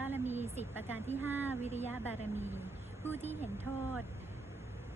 บารมีสิบประการที่ 5 วิริยะบารมี ผู้ที่เห็นโทษ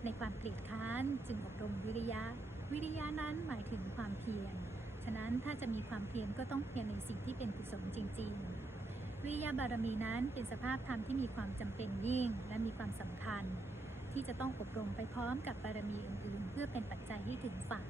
ในความเกลียดค้านจึงอบรมวิริยะ วิริยะนั้นหมายถึงความเพียร ฉะนั้นถ้าจะมีความเพียรก็ต้องเพียรในสิ่งที่เป็นกุศลจริง ๆ วิริยะบารมีนั้นเป็นสภาพธรรมที่มีความจำเป็นยิ่ง และมีความสำคัญ ที่จะต้องอบรมไปพร้อมกับบารมีอื่นๆ เพื่อเป็นปัจจัยให้ถึงฝั่ง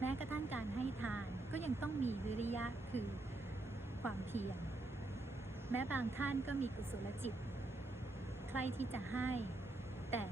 แม้กระทั่งการให้ทานก็ยังต้องมีวิริยะคือความเพียร แม้บางท่านก็มีกุศลจิต ใครที่จะให้ แต่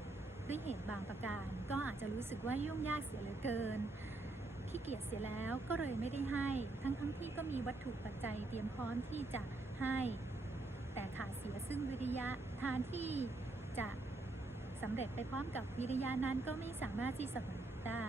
ด้วยเหตุบางประการ ก็อาจจะรู้สึกว่ายุ่งยากเสียเหลือเกินขี้เกียจเสียแล้วก็เลยไม่ได้ให้ ทั้งๆทที่ก็มีวัตถุปัจจัยเตรียมพร้อมที่จะให้ แต่ขาดเสียซึ่งวิริยะทานที่จะสำเร็จไปพร้อมกับวิริยะนั้นก็ไม่สามารถที่สำเร็จได้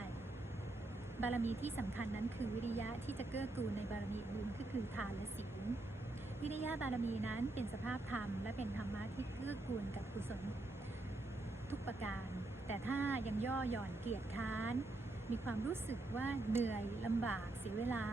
บารมีที่สำคัญนั้นคือวิริยะที่จะเกื้อกูลในบารมีอื่นก็คือทานและศีล วิริยะบารมีนั้นเป็นสภาพธรรม และเป็นธรรมะที่เกื้อกูลกับกุศลทุกประการ แต่ถ้ายังย่อหย่อนเกียจค้าน มีความรู้สึกว่าเหนื่อยลำบากเสียเวลา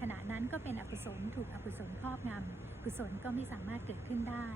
ขณะนั้นก็เป็นอกุศลถูกอกุศลครอบงำกุศลก็ไม่สามารถเกิดขึ้นได้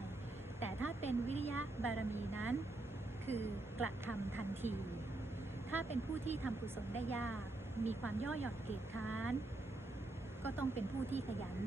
แต่ถ้าเป็นวิริยะบารมีนั้น คือกระทำทันที ถ้าเป็นผู้ที่ทำกุศลได้ยาก มีความย่อหย่อนเกียจค้าน ก็ต้องเป็นผู้ที่ขยัน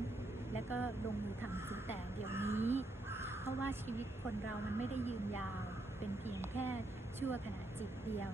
และก็ลงมือทำเสียแต่เดี๋ยวนี้ เพราะว่าชีวิตคนเรามันไม่ได้ยืนยาว เป็นเพียงแค่ชั่วขณะจิตเดียว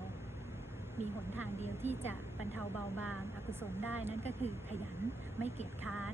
มีหนทางเดียวที่จะบรรเทาเบาบางอกุศลได้นั่นก็คือขยันไม่เกียจค้าน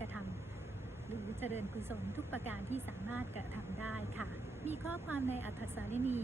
กระทำหรือเจริญกุศลทุกประการที่สามารถกระทำได้ค่ะ มีข้อความในอัฏฐสารินี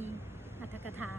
อัฏฐกถา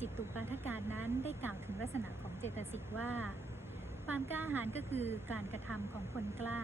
จิตตุปาทการนั้นได้กล่าวถึงลักษณะของเจตสิกว่า ความกล้าหาญก็คือการกระทำของคนกล้า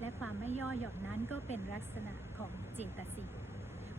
และความไม่ย่อหย่อนนั้นก็เป็นลักษณะของเจตสิก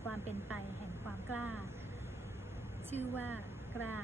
ความเป็นไปแห่งความกล้า ชื่อว่ากล้า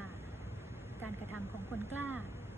การกระทำของคนกล้า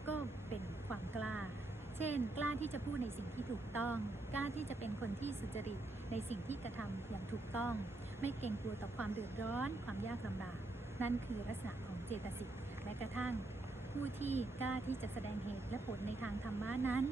ก็เป็นความกล้า เช่น กล้าที่จะพูดในสิ่งที่ถูกต้อง กล้าที่จะเป็นคนที่สุจริตในสิ่งที่กระทำอย่างถูกต้อง ไม่เกรงกลัวต่อความเดือดร้อน ความยากลำบาก นั่นคือลักษณะของเจตสิกและกระทั่ง ผู้ที่กล้าที่จะแสดงเหตุและผลในทางธรรมะนั้น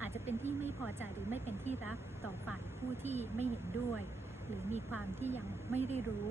อาจจะเป็นที่ไม่พอใจหรือไม่เป็นที่รักต่อฝ่ายผู้ที่ไม่เห็นด้วย หรือมีความที่ยังไม่ได้รู้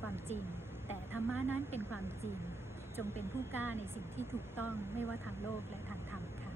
ความจริง แต่ธรรมะนั้นเป็นความจริง จงเป็นผู้กล้าในสิ่งที่ถูกต้องไม่ว่าทางโลกและทางธรรมค่ะ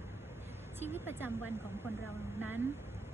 ชีวิตประจำวันของคนเรานั้น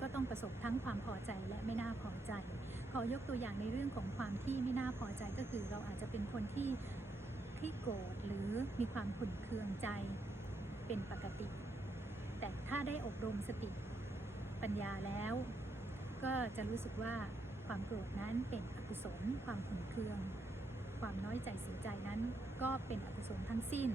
ก็ต้องประสบทั้งความพอใจและไม่น่าพอใจ ขอยกตัวอย่างในเรื่องของความที่ไม่น่าพอใจก็คือเราอาจจะเป็นคนที่ ที่โกรธหรือมีความขุ่นเคืองใจเป็นปกติ แต่ถ้าได้อบรมสติปัญญาแล้ว ก็จะรู้สึกว่าความโกรธนั้นเป็นอกุศล ความขุ่นเคือง ความน้อยใจเสียใจนั้น ก็เป็นอกุศลทั้งสิ้น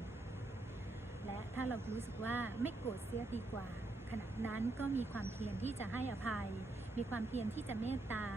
และถ้าเรารู้สึกว่าไม่โกรธเสียดีกว่า ขณะนั้นก็มีความเพียรที่จะให้อภัย มีความเพียรที่จะเมตตา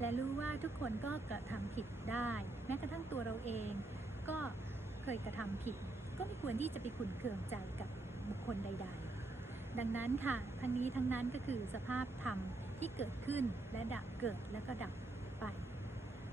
และรู้ว่าทุกคนก็กระทำผิดได้ แม้กระทั่งตัวเราเอง ยกระทำผิด ก็ไม่ควรที่จะไปขุนเคืองใจกับบุคคลใด ๆ ดังนั้นค่ะ ทั้งนี้ทั้งนั้นก็คือสภาพธรรมที่เกิดขึ้นและดับเกิดแล้วก็ดับไป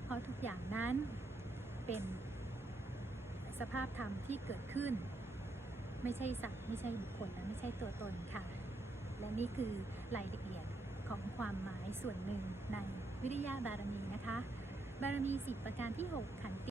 เพราะทุกอย่างนั้นเป็นสภาพธรรมที่เกิดขึ้น ไม่ใช่สัตว์ไม่ใช่บุคคลและไม่ใช่ตัวตนค่ะ และนี่คือรายละเอียดของความหมายส่วนหนึ่งในวิริยะบารมีนะคะ บารมีสิบประการที่ 6 ขันติ